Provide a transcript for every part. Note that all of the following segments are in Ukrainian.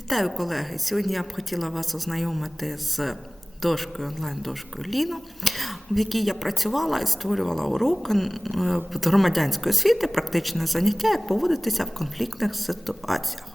Вітаю, колеги! Сьогодні я б хотіла вас ознайомити з дошкою онлайн-дошкою Ліно, в якій я працювала і створювала урок е, громадянської освіти, практичне заняття, як поводитися в конфліктних ситуаціях.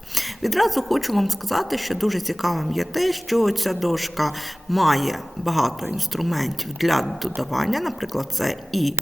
Відразу хочу вам сказати, що дуже цікавим є те, що ця дошка має багато інструментів для додавання. Наприклад, це і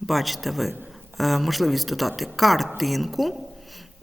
бачите ви е, можливість додати картинку.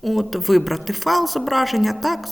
От, Вибрати файл зображення, так,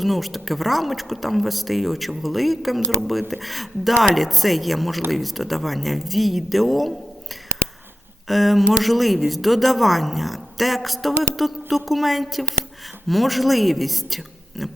знову ж таки в рамочку там ввести його чи великим зробити. Далі це є можливість додавання відео, е, можливість додавання текстових документів, можливість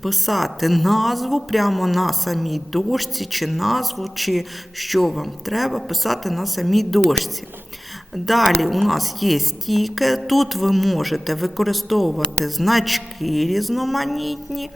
писати назву прямо на самій дошці, чи назву, чи що вам треба писати на самій дошці. Далі у нас є стійки. Тут ви можете використовувати значки різноманітні,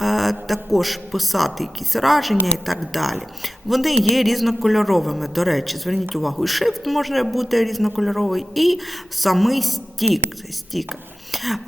е, також писати якісь враження і так далі. Вони є різнокольоровими, до речі, зверніть увагу, і шрифт може бути різнокольоровий, і самий стік. стік.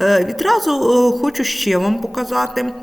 Е, відразу е, хочу ще вам показати.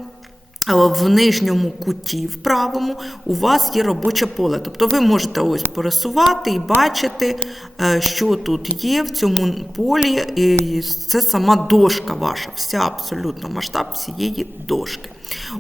В нижньому куті, в правому, у вас є робоче поле. Тобто ви можете ось пересувати і бачити, е, що тут є в цьому полі. І Це сама дошка ваша, вся абсолютно масштаб всієї дошки.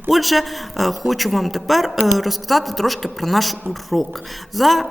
Отже, е, хочу вам тепер е, розказати трошки про наш урок. За,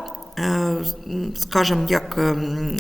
скажімо, як ем,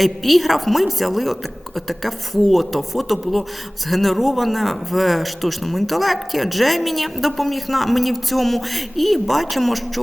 епіграф, ми взяли отак, таке фото. Фото було згенероване в штучному інтелекті, Джеміні допоміг мені в цьому. І бачимо, що,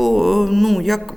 ну, як,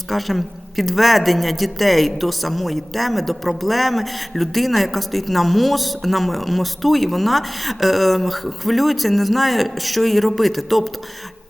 скажімо, Підведення дітей до самої теми, до проблеми, людина, яка стоїть на мост, на мосту, і вона е, хвилюється і не знає, що їй робити. Тобто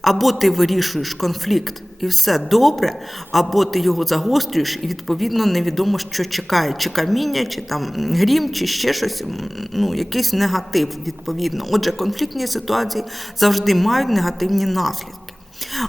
або ти вирішуєш конфлікт і все добре, або ти його загострюєш, і відповідно невідомо, що чекає, чи каміння, чи там грім, чи ще щось, ну, якийсь негатив, відповідно. Отже, конфліктні ситуації завжди мають негативні наслідки.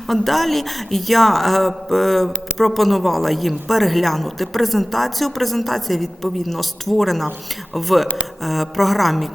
А далі я е, пропонувала їм переглянути презентацію. Презентація, відповідно, створена в е, програмі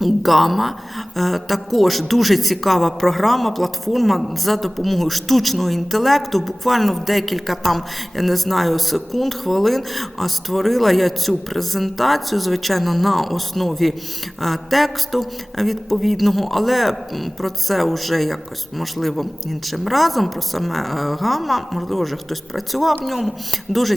Гама е, також дуже цікава програма, платформа за допомогою штучного інтелекту. Буквально в декілька там, я не знаю, секунд, хвилин створила я цю презентацію, звичайно, на основі е, тексту відповідного, але про це вже якось можливо іншим разом. Про саме е, гама, можливо, вже хтось працював в ньому. Дуже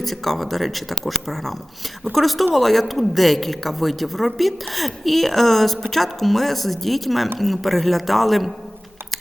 цікава, до речі, також програма. Використовувала я тут декілька видів робіт і спочатку спочатку ми з дітьми переглядали.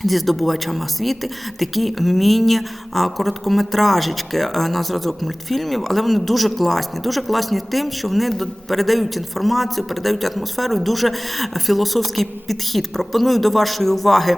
Зі здобувачами освіти такі міні-короткометражечки на зразок мультфільмів, але вони дуже класні. Дуже класні тим, що вони передають інформацію, передають атмосферу і дуже філософський підхід. Пропоную до вашої уваги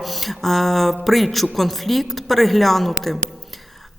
притчу конфлікт переглянути.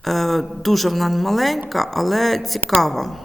Е, дуже вона маленька, але цікава.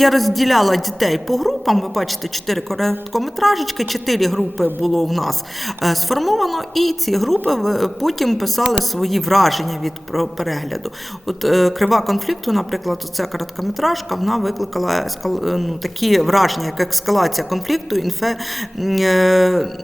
Я розділяла дітей по групам. Ви бачите, чотири короткометражечки, чотири групи було в нас е, сформовано, і ці групи потім писали свої враження від перегляду. От е, крива конфлікту, наприклад, ця короткометражка, вона викликала ну, такі враження, як ескалація конфлікту, інфе, е,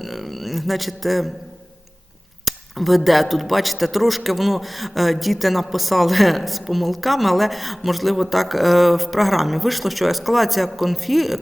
значить. Веде тут, бачите, трошки воно е, діти написали з помилками, але можливо так е, в програмі вийшло, що ескалація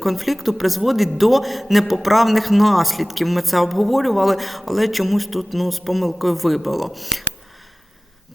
конфлікту призводить до непоправних наслідків. Ми це обговорювали, але чомусь тут ну, з помилкою вибило.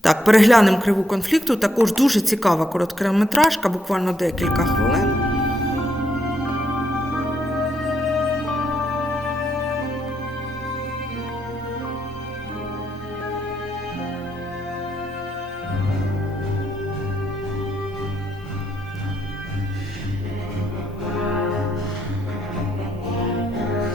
Так, переглянемо криву конфлікту. Також дуже цікава короткометражка, буквально декілька хвилин.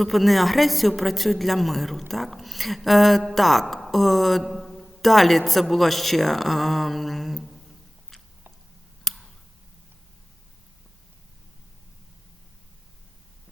Зупини агресію, працюй для миру. Так, е, так е, далі це було ще.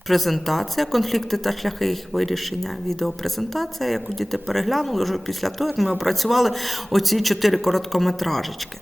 Презентація, конфлікти та шляхи їх вирішення. Відеопрезентація, яку діти переглянули вже після того, як ми опрацювали оці чотири короткометражечки.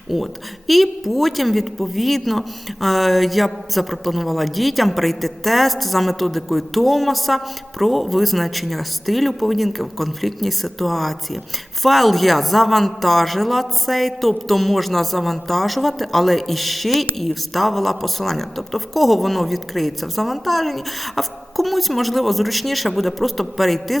От. І потім, відповідно, е, я запропонувала дітям пройти тест за методикою Томаса про визначення стилю поведінки в конфліктній ситуації. Файл я завантажила цей, тобто можна завантажувати, але іще і вставила посилання. Тобто, в кого воно відкриється в завантаженні, а в комусь, можливо, зручніше буде просто перейти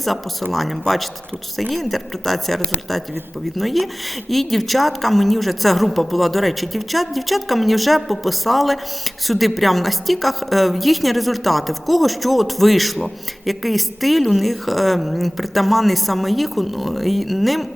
за посиланням. Бачите, тут все є, інтерпретація результатів відповідно є. І дівчатка мені вже ця група була, до речі, дівчат. Дівчатка мені вже пописали сюди прямо на стіках е, їхні результати, в кого що от вийшло, який стиль у них е, притаманний саме їх, ну, ним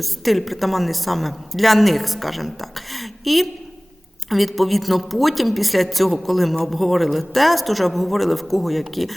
стиль притаманний саме для них, скажімо так. І Відповідно, потім, після цього, коли ми обговорили тест, уже обговорили в кого який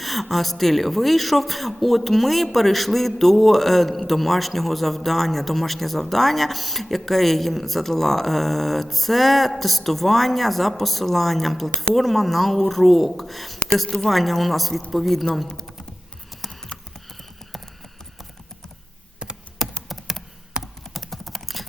стиль вийшов. От ми перейшли до е, домашнього завдання. Домашнє завдання, яке я їм задала, е, це тестування за посиланням, платформа на урок. Тестування у нас відповідно.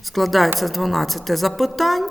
Складається з 12 запитань.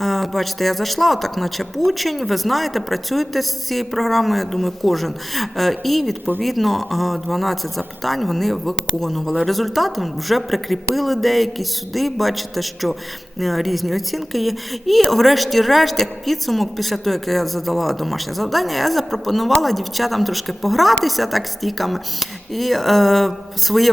Е, Бачите, я зайшла, отак, наче учень, ви знаєте, працюєте з цією програмою, я думаю, кожен. Е, І, відповідно, е, 12 запитань вони виконували. Результати вже прикріпили деякі сюди, бачите, що е, різні оцінки є. І, врешті-решт, як підсумок, після того, як я задала домашнє завдання, я запропонувала дівчатам трошки погратися так стіками і е, своє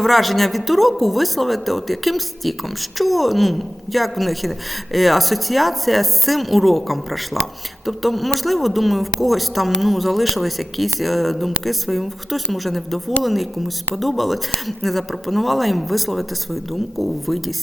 враження від уроку висловити от яким стіком, що, ну, як в них е, асоціація з цим уроком пройшла. Тобто, можливо, думаю, в когось там ну, залишились якісь е, думки своїм, хтось може невдоволений, комусь сподобалось. не Запропонувала їм висловити свою думку у виді.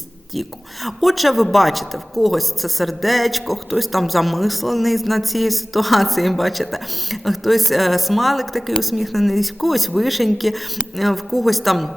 Отже, ви бачите, в когось це сердечко, хтось там замислений над цією ситуацією, бачите, хтось е, смайлик такий усміхнений, в когось вишеньки, е, в когось там.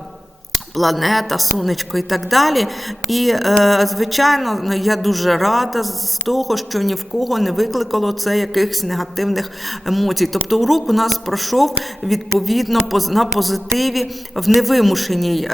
Планета, сонечко і так далі. І, е, звичайно, я дуже рада з того, що ні в кого не викликало це якихось негативних емоцій. Тобто урок у нас пройшов відповідно на позитиві в невимушеній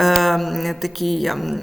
такій. е, м,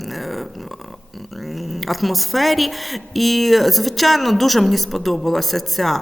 атмосфері. І, звичайно, дуже мені сподобалася ця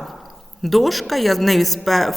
дошка. Я з нею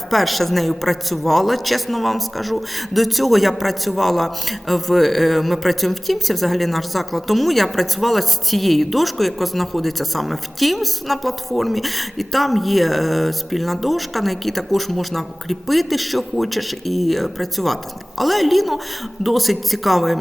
вперше з нею працювала, чесно вам скажу. До цього я працювала в е, ми працюємо в Тімсі, взагалі наш заклад. Тому я працювала з цією дошкою, яка знаходиться саме в Teams на платформі, і там є е, спільна дошка, на якій також можна кріпити, що хочеш, і е, працювати з ним. Але Ліно досить цікавий.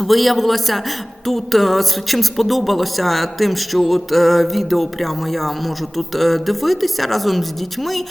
Виявилося тут, е, чим сподобалося, тим, що от е, відео прямо я можу тут е, дивитися разом з дітьми.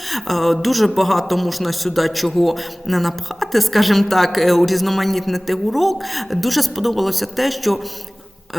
Дуже багато можна сюди чого не напхати, скажімо так, урізноманітнити урок. Дуже сподобалося те, що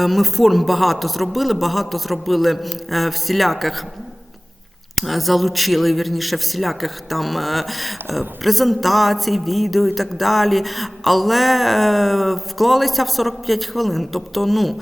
ми форм багато зробили, багато зробили всіляких. Е, Залучили вірніше всіляких там е, е, презентацій, відео і так далі, але вклалися в 45 хвилин. Тобто, ну,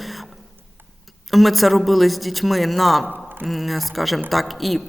ми це робили з дітьми на, скажімо так, і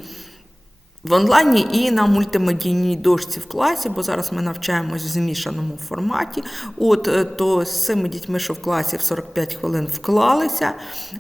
в онлайні, і на мультимедійній дошці в класі, бо зараз ми навчаємось в змішаному форматі. От е, то з цими дітьми, що в класі в 45 хвилин вклалися.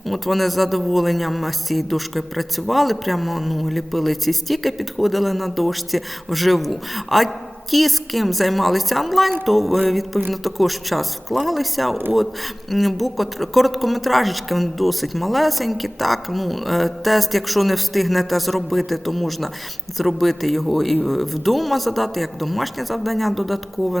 От вони з задоволенням з цією дошкою працювали, прямо ну, ліпили ці стіки, підходили на дошці вживу. А Ті, з ким займалися онлайн, то е, відповідно також час вклалися. От бо короткометражечки досить малесенькі. Так, ну е, тест, якщо не встигнете зробити, то можна зробити його і вдома задати, як домашнє завдання додаткове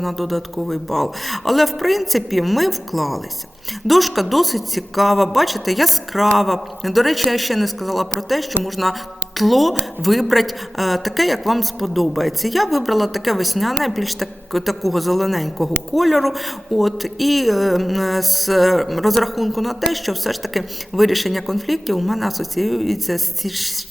на додатковий бал. Але в принципі ми вклалися. Дошка досить цікава, бачите, яскрава. До речі, я ще не сказала про те, що можна тло вибрати е, таке, як вам сподобається. Я вибрала таке весняне, більш так, такого зелененького кольору. От, і е, з розрахунку на те, що все ж таки вирішення конфліктів у мене асоціюється з, з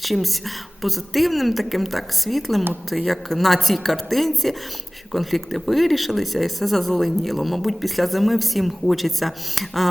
чимось позитивним, таким так світлим, от як на цій картинці, конфлікти вирішилися і все зазеленіло. Мабуть, після зими всім хочеться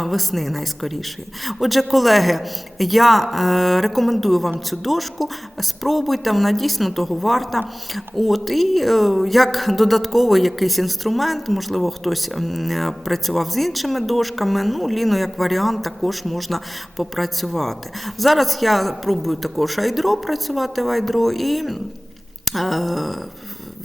весни найскорішої. Отже, колеги, я е, рекомендую вам цю дошку. Спробуйте, вона дійсно того варта. От, і е, як додатковий якийсь інструмент, можливо, хтось е, працював з іншими дошками. Ну, Ліно, як варіант, також можна попрацювати. Зараз я пробую також айдро працювати в айдро і.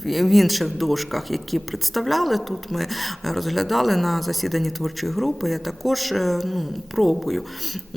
В інших дошках, які представляли, тут ми розглядали на засіданні творчої групи. Я також е, ну, пробую.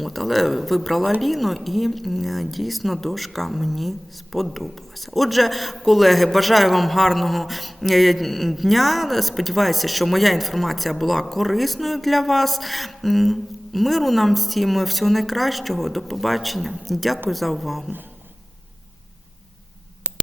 От, але вибрала Ліно і дійсно дошка мені сподобалася. Отже, колеги, бажаю вам гарного е, дня. Сподіваюся, що моя інформація була корисною для вас. Миру нам всім, всього найкращого, до побачення. Дякую за увагу.